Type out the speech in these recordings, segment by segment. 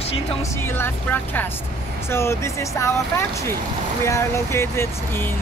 Xintongxi live broadcast. So this is our factory. We are located in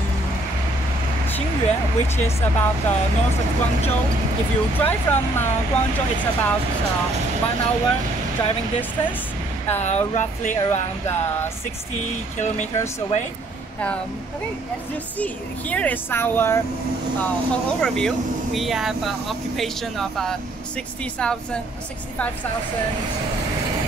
Qingyuan, which is about uh, north of Guangzhou. If you drive from uh, Guangzhou, it's about uh, one hour driving distance, uh, roughly around uh, 60 kilometers away. Um, okay, as you see, here is our uh, whole overview. We have uh, occupation of uh, 60,000, 65,000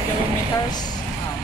kilometers. Um,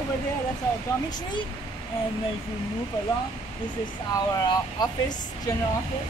over there, that's our dormitory. And if you move along, this is our uh, office, general office.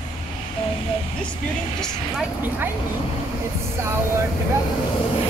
And uh, this building just right behind me, it's our development building.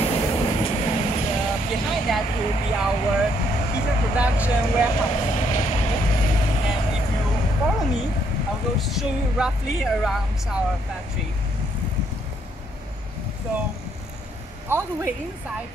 And uh, behind that will be our pizza production warehouse And if you follow me, I will show you roughly around our factory. So all the way inside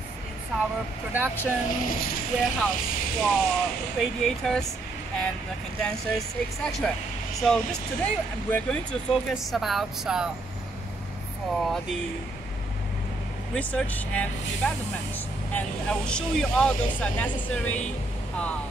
our production warehouse for radiators and condensers, etc. So just today we're going to focus about uh, for the research and development and I will show you all those uh, necessary uh,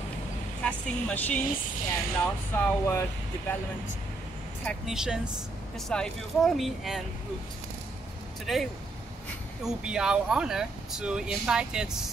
testing machines and also our development technicians. So if you follow me and today it will be our honor to invite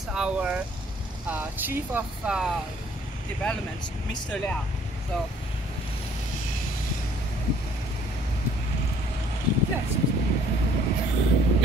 our uh, chief of uh, development, Mr. Liao. So yes.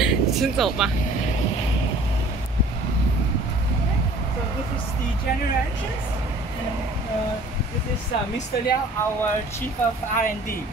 先走吧。So this is the general entrance. Uh, this is uh, Mr. Liao, our Chief of R&D.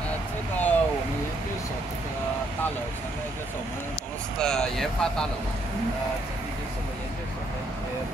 呃，这个我们研究所这个大楼，前面就是我们公司的研发大楼嘛。呃，这里就是我们研究所的一些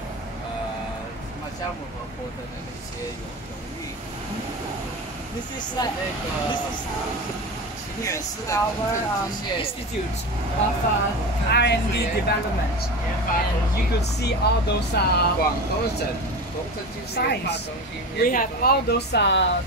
呃什么项目和获得的那些荣荣誉。This is like this is This is our um, institute of uh, R&D development, and you could see all those uh, signs. We have all those uh,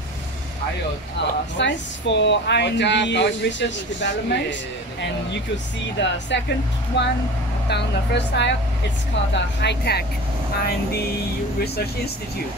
uh, science for R&D research development, and you could see the second one down the first aisle. It's called the High Tech R&D Research Institute.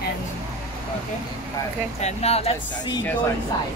And okay, okay. And now let's see go inside.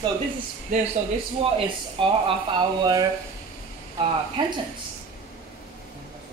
So this is this, so this wall is all of our uh, patents.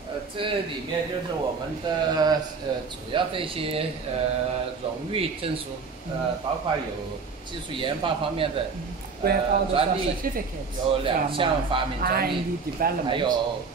呃，这里面就是我们的呃主要的一些呃荣誉证书，呃，包括有技术研发方面的呃专利，有两项发明专利，还有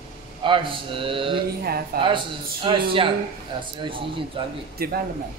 二十二十二项呃实用新型专利。Development.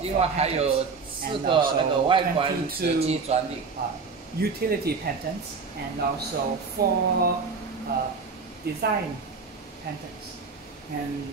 另外还有 四个那个外观设计专利。utility patents and also four uh, design patents. And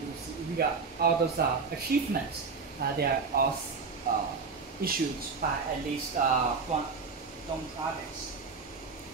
we got all those uh, achievements. Uh, they are all uh, issued by at least uh, one Dong projects.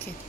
Okay.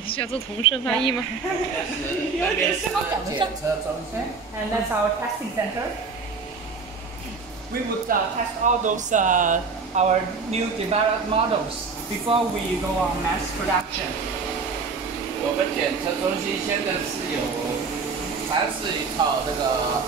你需要做同声翻译吗？那边是检测中心。And that's our testing center we would uh, test all those uh, our new developed models before we go on mass production. 我们检测中心现在是有三十一套那个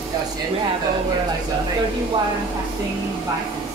比较先进 We have 的 over 检 like 测 uh, 设备。 31 testing devices.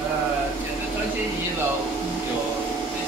呃，检测中心一楼有这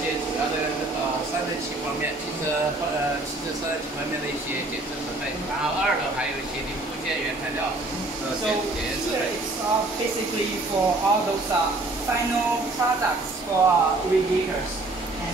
些主要的呃三电器方面，汽车呃汽车三电器方面的一些检测设备，然后二楼还有一些零部件原材料呃检检测设备。So here it's all basically for all those uh final products for uh, radiators, and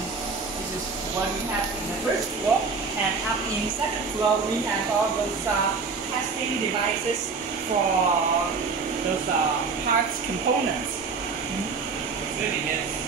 this is what we have in the first floor. And up in second floor we have all those uh testing devices for those uh parts components. 这里面。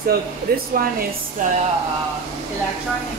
so this one is the uh, electronic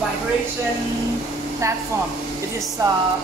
vibration platform. It is uh,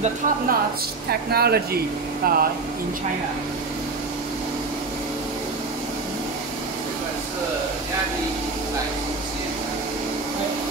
the top-notch technology uh, in China.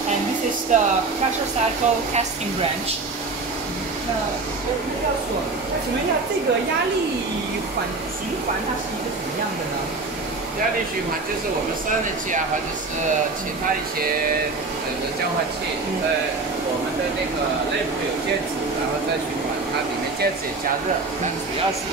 and this is the pressure cycle testing branch. 那呃那要说，那请问一下，这个压力环循环它是一个什么样的呢？压力循环就是我们散热器啊，或者是其他一些呃的交换器，在我们的那个内部有介质，然后再循环，它里面介质也加热，但主要是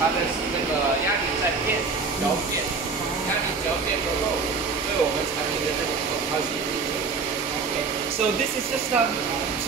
它的是这个压力在变交变，压力交变过后，对我们产品的这个可靠性。Okay, so this is just um,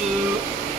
to um,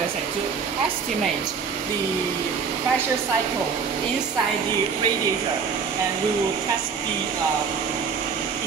I say to estimate the pressure cycle inside the radiator, and we will test the um,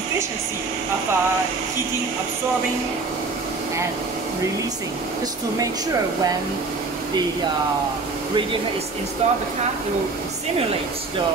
efficiency of uh, heating, absorbing, and releasing, just to make sure when the uh, radiator is installed, the car will simulate the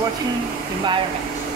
working environment.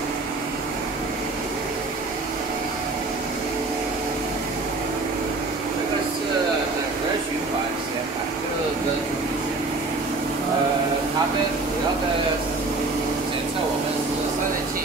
呃，它的主要的检测我们是散热器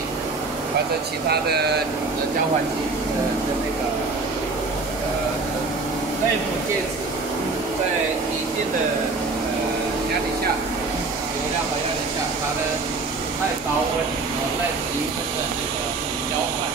或者其他的热交换器呃的那个呃内部介质，在一定的呃压力下，流量和压力下，它的太高温和太低温的这个交换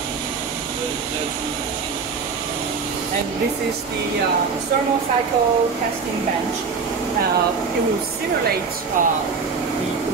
是热循环器。 And this is the uh, thermal cycle testing bench. Uh, it will simulate uh, the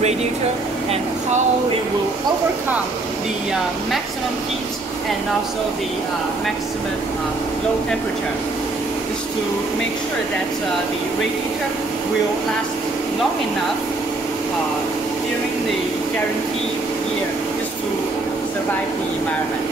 radiator and how it will overcome the uh, maximum heat and also the uh, maximum uh, low temperature. Just to make sure that uh, the radiator will last long enough uh, during the guarantee year just to survive the environment.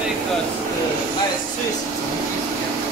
这个是爱瑞士重机实验的，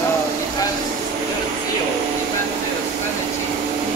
呃，一般就是只有一般只有三人器，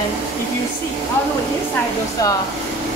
And if you see way inside those uh,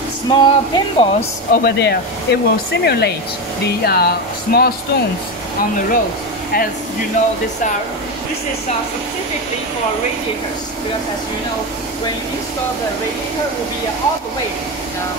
small pinballs over there, it will simulate the uh, small stones on the road. As you know, this, uh, this is uh, specifically for radiators. Because as you know, when you install the radiator, will be uh, all the way um,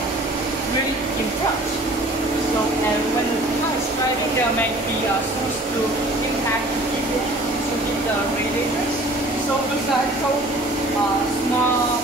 really in front. So, and when the car is driving, there might be uh, source to impact to hit the radiators So those are little uh, small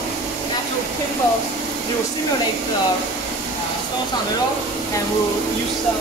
natural pinballs. They will simulate the uh, stones on the road and will use uh,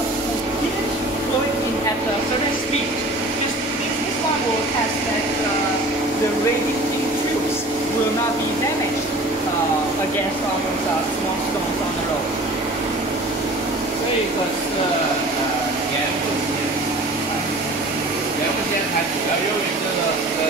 heat flowing in at a certain speed. This, this, this one will test that uh, the radiating tubes will not be damaged uh, against all those uh, small stones on the road. 这个是呃盐部实验台，盐部实验台主要用于这个呃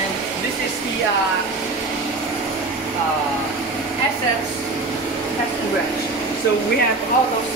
And this is the uh, uh, acids testing branch. So we have all those.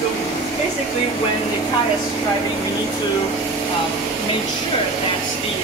So basically, when the car is driving, we need to um, make sure that the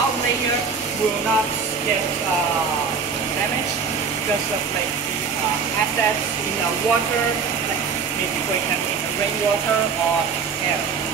out layer will not get uh, damaged because of like the uh, acids in the water, like maybe for example in the rainwater or air.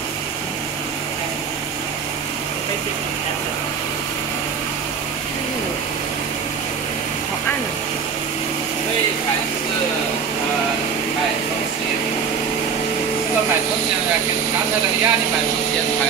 好暗啊，所以还是呃买中兴。这个买中兴的跟刚才那个压力买中兴的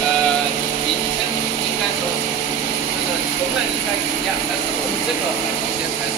呃名称应该都就是成分应该一样，但是我们这个买中兴还是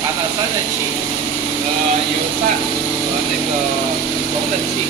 买了三六七和友尚和那个龙的镜，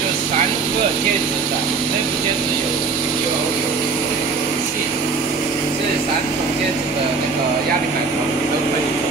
就三个戒指的内部戒指有。有有有气，这三种介质的那个压力脉冲都可以做。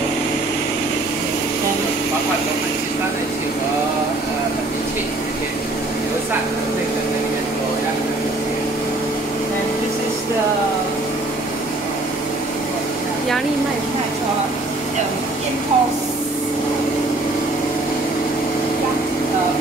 包括中门器、散热器和呃冷凝器这些油扇都可以在这里面做压力脉冲实验。And the 压力脉冲。uh, um, impulse. Uh,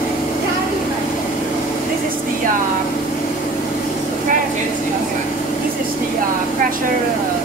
this is the uh, This is the uh, pressure uh,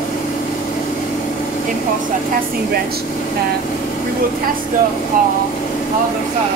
impulse uh, testing wrench. Uh, we will test the uh, all those uh,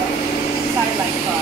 side like uh,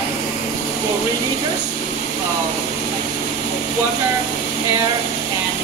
for radiators, uh, like water, air, and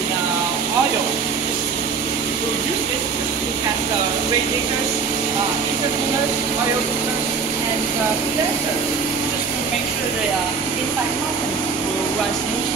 oil. We will use this to test the radiators, uh, intercoolers, oil coolers, and condensers, just to make sure the inside component will run smoothly.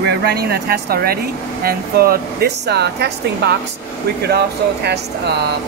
We're running the test already, and for this uh, testing box, we could also test uh,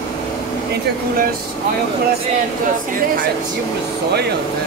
intercoolers, oil coolers, 这 and 个 uh, 实验台几 condensers. 乎所有的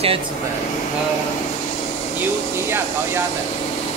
介质的呃低低压高压的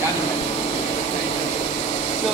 压力门， So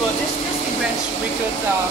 for this testing wrench, we could uh,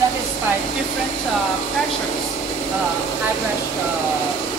satisfy different uh, pressures, uh, high pressure.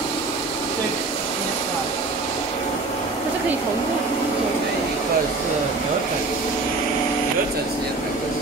可以同步。这一个是流整流整实验台，这是。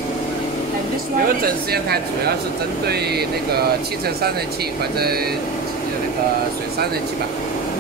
and this one 流整实验台主要是针对那个汽车散热器或者呃那个水散热器吧，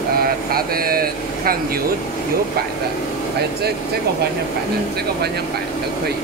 呃，它的看扭扭摆的，还有这这个方向摆的，这个方向摆都可以。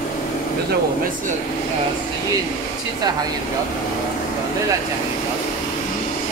就是我们是呃实验汽车行业的标准，呃，对来讲也标准。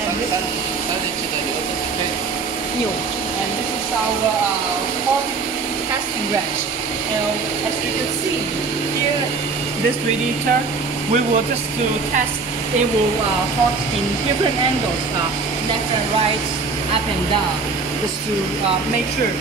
散散散热器的流整对。new, our uh, hot testing wrench. And as you can see here, this radiator, we will just to test. It will uh, hot in different angles, uh, left and right, up and down, just to uh, make sure.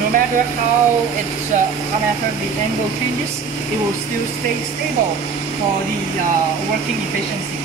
No matter how it's, uh, no matter the angle changes, it will still stay stable for the uh, working efficiency.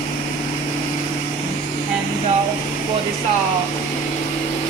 And uh, for this uh,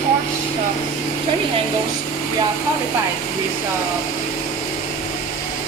torch uh, turning angles, we are qualified with uh,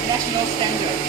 national standard.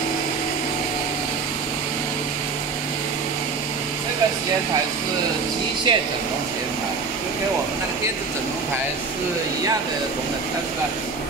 这个实验台是机械整容实验台，就跟我们那个电子整容台是一样的功能，但是呢，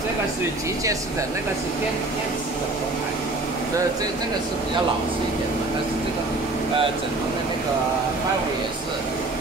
这个是机械式的，那个是电电子整容台。这这这个是比较老式一点的，但是这个呃整容的那个范围也是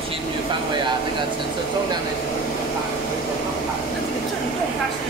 心率范围啊，那个承受重量的时候比较大，可以做更大。那这个震动它是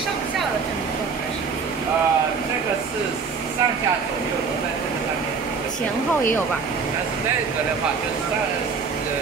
上下的震动还是？呃，这个是上下左右都在这个上面。前后也有吧？但是那个的话，就是上呃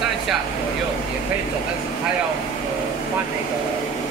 上下左右也可以走，但是它要呃换那个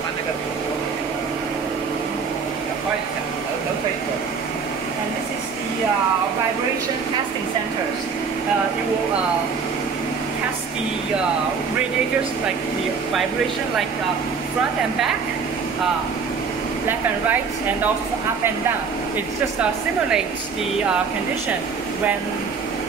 换那个头要换一下，都都可以做。And this is the uh, vibration testing centers. Uh, it will uh, test the uh, radiators like the vibration like uh, front and back, uh, left and right, and also up and down. It just uh, simulates the uh, condition when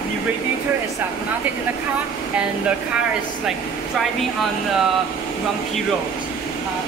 the radiator is uh, mounted in the car and the car is like driving on uh, bumpy roads. Uh,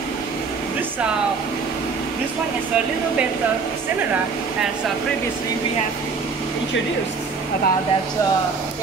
this this one is a little bit similar as previously we have introduced about that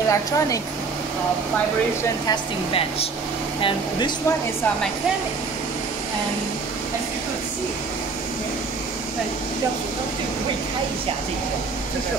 electronic uh, vibration testing bench. And this one is a mechanic. And as you could see, 那要手上这个可以开一下这个，这是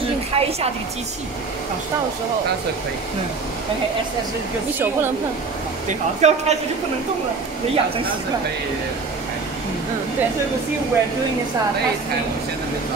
就是开一下这个机器。到时候当时可以，嗯，OK，S S 这个你手不能碰。对，好，刚开始就不能动了，得养成习惯可。以。嗯，对，这个 see we're doing is uh, 那一台 testing 我现在没找，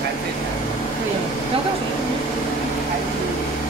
开这台。可以了。然后告诉你，还是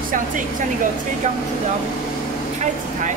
像这像那个吹钢珠，然后开几台，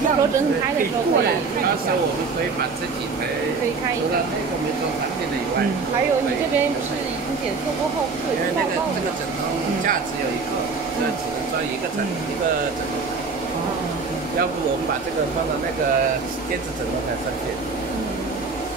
到时候整体开的时候过来到时候我们可以把这几台可以开一除了那个没做产品的以外，还有你这边是已经检测过后会因为有那个这个报告的。整容架只有一个，这只能装一个整一个整容台。要不我们把这个放到那个电子枕头台上去，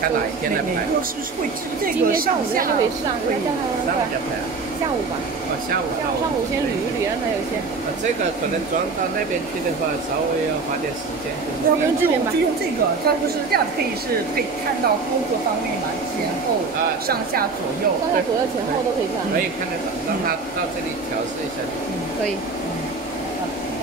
看哪一天来拍。每个是会这今个天上午再上下就可以上，再叫他上午们再拍啊？下午吧，哦，下午。下午上午先捋一捋，让他有些。啊，这个可能装到那边去的话，稍微要花点时间。要不然就这边吧就用这个，它不是这样可以是可以看到工作方面嘛，前后啊上下左右。上下左右前后都可以看，可以看得到，让他到这里调试一下就行。可以。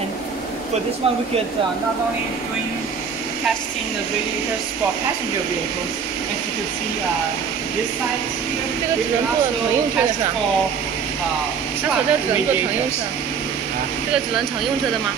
And for this one, we could uh, not only doing testing the radiators for passenger vehicles, as you could see uh, this side here, 这个 we 只 could 能做 also 乘用车是吧 for uh, 他说 truck 这只能做乘用车，啊，这个只能乘用车的吗？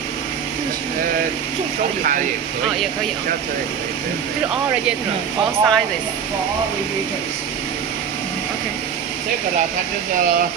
呃，中卡也可以，啊也可以啊。轿车也可以，对。这是 all For all sizes. All. OK，这个呢，它就是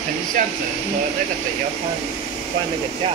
横向枕和那个枕要换换那个架，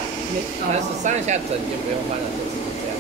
但是上下枕就不用换了，就是这样。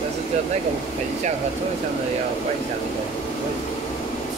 但是就那个横向和纵向的要换一下那个位置。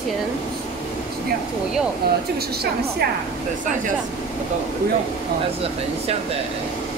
前。是这样。左右，呃，这个是上下，对，上下是不动的，不用哦但是横向的，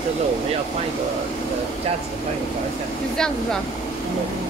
就是我们要换一个这个架子，换一个方向，就是这样子是吧？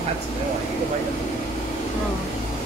它只能往一个方向走。嗯，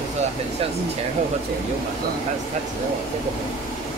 就是横向是前后和左右嘛，但是它只能往这个方向。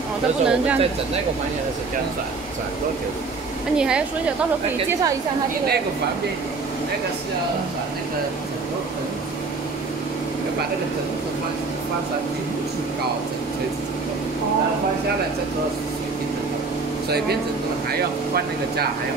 哦，它不能这样在。整那个方向的时候，这样转转过去。那你还要说一下，到时候可以介绍一下它这你那个。个方面，那个是要转那个整个绳子，要把那个绳子放放上是搞整垂直整钱。然后换下来，这个是水平枕头，水平枕头还要换那个架，还要。